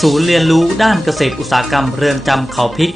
ศูนย์เรียนรู้ด้านเกษตรอุตสาหกรรมเรือนจำเขาพริก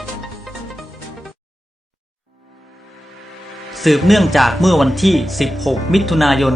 สืบเนื่องจากเมื่อวันที่ 16 มิถุนายน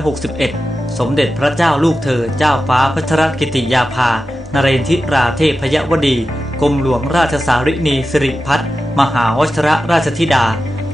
2561 สมเด็จพระเจ้าลูกเธอเจ้าฟ้าพัชรกิติยาภานเรนทิราเทพยวดี กรมหลวงราชสารินีสิริพัฒน์มหาวชรราชธิดา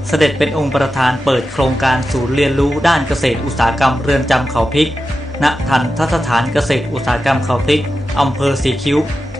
เสด็จเป็นองค์ประธานเปิดโครงการศูนย์เรียนรู้ด้านเกษตรอุตสาหกรรมเรือนจำเขาพริก ณทันทสถานเกษตรอุตสาหกรรมเขาพริกอำเภอสีคิ้ว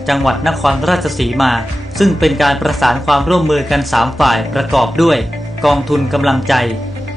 จังหวัดนครราชสีมา ซึ่งเป็นการประสานความร่วมมือกัน 3 ฝ่ายประกอบด้วย กองทุนกำลังใจ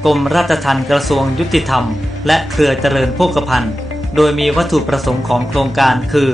กรมราชทัณฑ์กระทรวงยุติธรรม และเครือเจริญโภคภัณฑ์ โดยมีวัตถุประสงค์ของโครงการคือ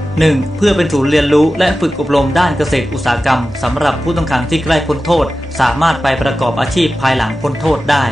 1. เพื่อเป็นศูนย์เรียนรู้และฝึกอบรมด้านเกษตรอุตสาหกรรมสำหรับผู้ต้องขังที่ใกล้พ้นโทษ สามารถไปประกอบอาชีพภายหลังพ้นโทษได้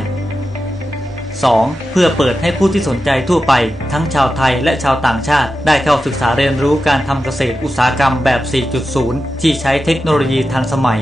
2. เพื่อเปิดให้ผู้ที่สนใจทั่วไป ทั้งชาวไทยและชาวต่างชาติ ได้เข้าศึกษาเรียนรู้การทำเกษตรอุตสาหกรรมแบบ 4.0 ที่ใช้เทคโนโลยีทันสมัย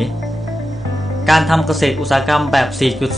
การทำเกษตรอุตสาหกรรมแบบ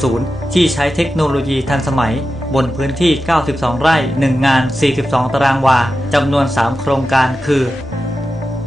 4.0 ที่ใช้เทคโนโลยีทันสมัย บนพื้นที่ 92 ไร่ 1 งาน 42 ตารางวาจำนวน 3 โครงการคือ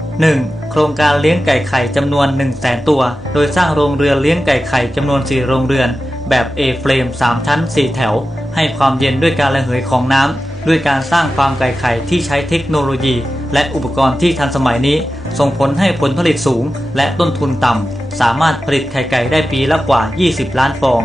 1. โครงการเลี้ยงไก่ไข่จำนวน 1 0 0 0 0แตัว โดยสร้างโรงเรือนเลี้ยงไก่ไข่จำนวน 4 โรงเรือน แบบ A เฟรม3ชั้น 4 แถว ให้ความเย็นด้วยการระเหยของน้ำด้วยการสร้างฟาร์มไก่ไข่ที่ใช้เทคโนโลยี และอุปกรณ์ที่ทันสมัยนี้ ส่งผลให้ผลผลิตสูง และต้นทุนต่ำสามารถผลิตไข่ไก่ได้ปีละกว่า 20 ล้านฟอง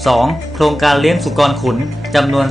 2. โครงการเลี้ยงสุกรขุนจำนวน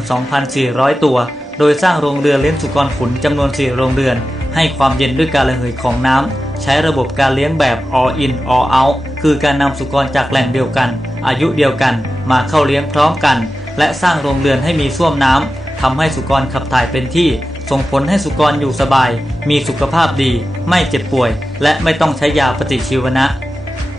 2,400 ตัว โดยสร้างโรงเรือนเลี้ยงสุกรขุนจำนวน 4 โรงเรือน ให้ความเย็นด้วยการระเหยของน้ำใช้ระบบการเลี้ยงแบบ all in all out คือการนำสุกรจากแหล่งเดียวกัน อายุเดียวกัน มาเข้าเลี้ยงพร้อมกัน และสร้างโรงเรือนให้มีส้วมน้ำทำให้สุกรขับถ่ายเป็นที่ ส่งผลให้สุกรอยู่สบาย มีสุขภาพดี ไม่เจ็บป่วย และไม่ต้องใช้ยาปฏิชีวนะ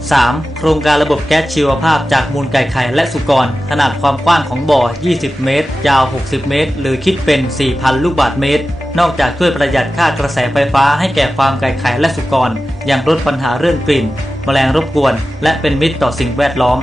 3. โครงการระบบแก๊สชีวภาพจากมูลไก่ไข่และสุกร ขนาดความกว้างของบ่อ 20 เมตร ยาว 60 เมตร หรือคิดเป็น 4,000 ลูกบาศก์เมตร นอกจากช่วยประหยัดค่ากระแสไฟฟ้าให้แก่ฟาร์มไก่ไข่และสุกรยังลดปัญหาเรื่องกลิ่น แมลงรบกวน และเป็นมิตรต่อสิ่งแวดล้อม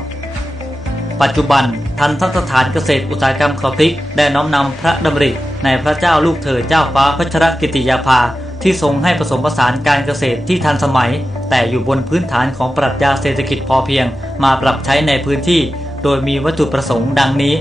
ปัจจุบันทันทสถานเกษตรอุตสาหกรรมเขาพริกได้น้อมนำพระดำริในพระเจ้าลูกเธอเจ้าฟ้าพัชรกิติยาภา ที่ทรงให้ผสมผสานการเกษตรที่ทันสมัย แต่อยู่บนพื้นฐานของปรัชญาเศรษฐกิจพอเพียง มาปรับใช้ในพื้นที่ โดยมีวัตถุประสงค์ดังนี้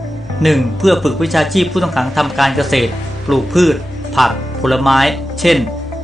1. เพื่อฝึกวิชาชีพผู้ต้องขังทำการเกษตร ปลูกพืช ผัก ผลไม้ เช่น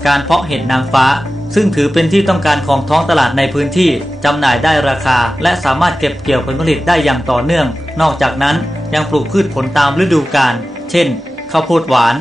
การเพาะเห็ดนางฟ้า ซึ่งถือเป็นที่ต้องการของท้องตลาดในพื้นที่จำหน่ายได้ราคา และสามารถเก็บเกี่ยวผลผลิตได้อย่างต่อเนื่อง นอกจากนั้นยังปลูกพืชผลตามฤดูกาลเช่น ข้าวโพดหวาน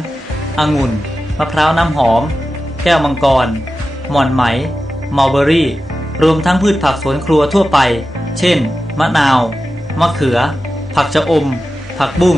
องุ่น มะพร้าวน้ำหอม แก้วมังกร หม่อนไหม มัลเบอรี่ รวมทั้งพืชผักสวนครัวทั่วไป เช่น มะนาว มะเขือ ผักชะอม ผักบุ้ง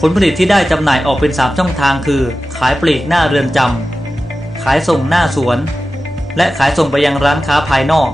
ผลผลิตที่ได้จำหน่ายออกเป็น 3 ช่องทางคือ ขายปลีกหน้าเรือนจำ ขายส่งหน้าสวน และขายส่งไปยังร้านค้าภายนอก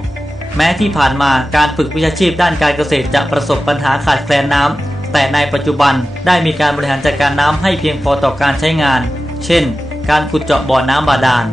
แม้ที่ผ่านมาการฝึกวิชาชีพด้านการเกษตรจะประสบปัญหาขาดแคลนน้ำแต่ในปัจจุบันได้มีการบริหารจัดการน้ำให้เพียงพอต่อการใช้งาน เช่น การขุดเจาะบ่อน้ำบาดาล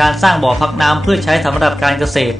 การสร้างบ่อพักน้ำเพื่อใช้สำหรับการเกษตร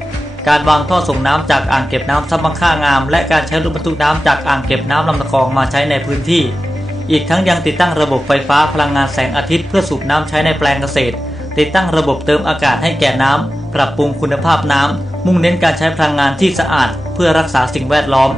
การวางท่อส่งน้ำจากอ่างเก็บน้ำซับมังค่างาม และการใช้รถบรรทุกน้ำจากอ่างเก็บน้ำลำตะคองมาใช้ในพื้นที่ อีกทั้งยังติดตั้งระบบไฟฟ้าพลังงานแสงอาทิตย์เพื่อสูบน้ำใช้ในแปลงเกษตร ติดตั้งระบบเติมอากาศให้แก่น้ำ ปรับปรุงคุณภาพน้ำ มุ่งเน้นการใช้พลังงานที่สะอาดเพื่อรักษาสิ่งแวดล้อม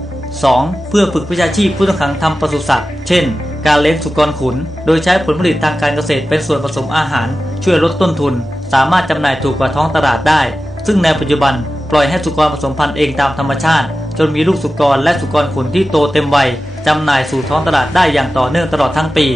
2. เพื่อฝึกวิชาชีพผู้ต้องขังทำปศุสัตว์ เช่น การเลี้ยงสุกรขุน โดยใช้ผลผลิตทางการเกษตรเป็นส่วนผสมอาหาร ช่วยลดต้นทุน สามารถจำหน่ายถูกกว่าท้องตลาดได้ ซึ่งในปัจจุบันปล่อยให้สุกรผสมพันธุ์เองตามธรรมชาติ จนมีลูกสุกรและสุกรขุนที่โตเต็มวัยจำหน่ายสู่ท้องตลาดได้อย่างต่อเนื่องตลอดทั้งปี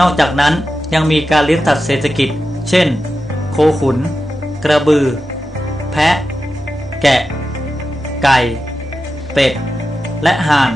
นอกจากนั้นยังมีการเลี้ยงสัตว์เศรษฐกิจ เช่น โคขุน กระบือ แพะ แกะ ไก่ เป็ด และห่าน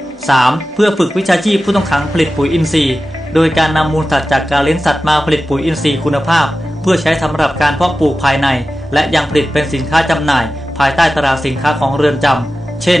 3. เพื่อฝึกวิชาชีพผู้ต้องขังผลิตปุ๋ยอินทรีย์ โดยการนำมูลสัตว์จากการเลี้ยงสัตว์มาผลิตปุ๋ยอินทรีย์คุณภาพ เพื่อใช้สำหรับการเพาะปลูกภายใน และยังผลิตเป็นสินค้าจำหน่าย ภายใต้ตราสินค้าของเรือนจำเช่น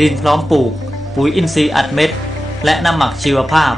ดินพร้อมปลูก ปุ๋ยอินทรีย์อัดเม็ด และน้ำหมักชีวภาพ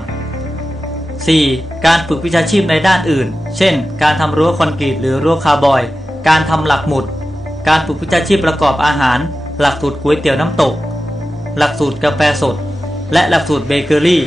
4. การฝึกวิชาชีพในด้านอื่น เช่น การทำรั้วคอนกรีตหรือรั้วคาร์บอย การทำหลักหมุด การฝึกวิชาชีพประกอบอาหาร หลักสูตรก๋วยเตี๋ยวน้ำตก หลักสูตรกาแฟสด และหลักสูตรเบเกอรี่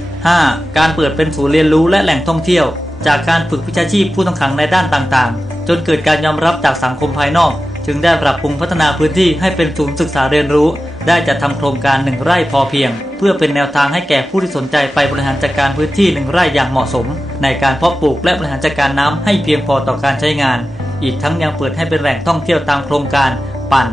5. การเปิดเป็นศูนย์เรียนรู้และแหล่งท่องเที่ยว จากการฝึกวิชาชีพผู้ต้องขังในด้านต่างๆ จนเกิดการยอมรับจากสังคมภายนอก จึงได้ปรับปรุงพัฒนาพื้นที่ให้เป็นศูนย์ศึกษาเรียนรู้ ได้จัดทำโครงการหนึ่งไร่พอเพียง เพื่อเป็นแนวทางให้แก่ผู้ที่สนใจไปบริหารจัดการพื้นที่หนึ่งไร่อย่างเหมาะสม ในการเพาะปลูกและบริหารจัดการน้ำให้เพียงพอต่อการใช้งาน อีกทั้งยังเปิดให้เป็นแหล่งท่องเที่ยวตามโครงการ ปั่น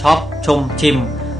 ช็อปชมชิม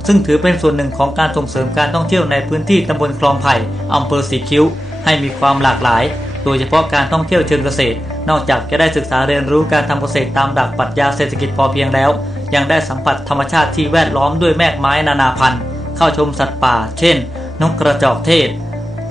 ซึ่งถือเป็นส่วนหนึ่งของการส่งเสริมการท่องเที่ยวในพื้นที่ตำบลคลองไผ่อำเภอสีคิ้ว ให้มีความหลากหลาย โดยเฉพาะการท่องเที่ยวเชิงเกษตร นอกจากจะได้ศึกษาเรียนรู้การทำเกษตรตามหลักปรัชญาเศรษฐกิจพอเพียงแล้ว ยังได้สัมผัสธรรมชาติที่แวดล้อมด้วยแมกไม้นานาพันธุ์ เข้าชมสัตว์ป่า เช่น นกกระจอกเทศ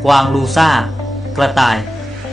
กวางลูซ่า กระต่าย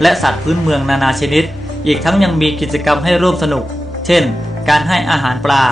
และสัตว์พื้นเมืองนานาชนิด อีกทั้งยังมีกิจกรรมให้ร่วมสนุก เช่น การให้อาหารปลา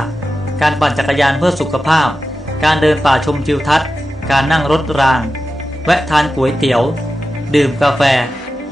การปั่นจักรยานเพื่อสุขภาพ การเดินป่าชมทิวทัศน์ การนั่งรถราง แวะทานก๋วยเตี๋ยว ดื่มกาแฟ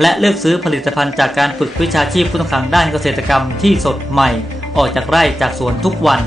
และเลือกซื้อผลิตภัณฑ์จากการฝึกวิชาชีพผู้ต้องขังด้านเกษตรกรรมที่สดใหม่ออกจากไร่จากสวนทุกวัน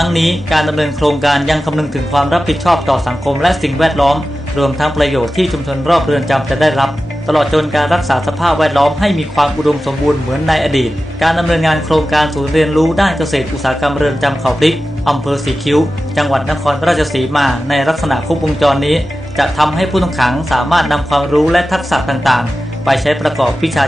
ทั้งนี้การดำเนินโครงการยังคำนึงถึงความรับผิดชอบต่อสังคมและสิ่งแวดล้อม รวมทั้งประโยชน์ที่ชุมชนรอบเรือนจำจะได้รับ ตลอดจนการรักษาสภาพแวดล้อมให้มีความอุดมสมบูรณ์เหมือนในอดีต การดำเนินงานโครงการศูนย์เรียนรู้ด้านเกษตรอุตสาหกรรมเรือนจำเขาพริกอำเภอสีคิ้ว จังหวัดนครราชสีมา ในลักษณะครบวงจรนี้ จะทำให้ผู้ต้องขังสามารถนำความรู้และทักษะต่างๆ ไปใช้ประกอบวิชา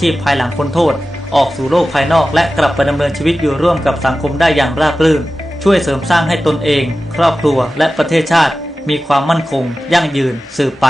ชีพภายหลังพ้นโทษ ออกสู่โลกภายนอก และกลับไปดำเนินชีวิตอยู่ร่วมกับสังคมได้อย่างราบรื่น ช่วยเสริมสร้างให้ตนเอง ครอบครัวและประเทศชาติ มีความมั่นคง ยั่งยืนสืบไป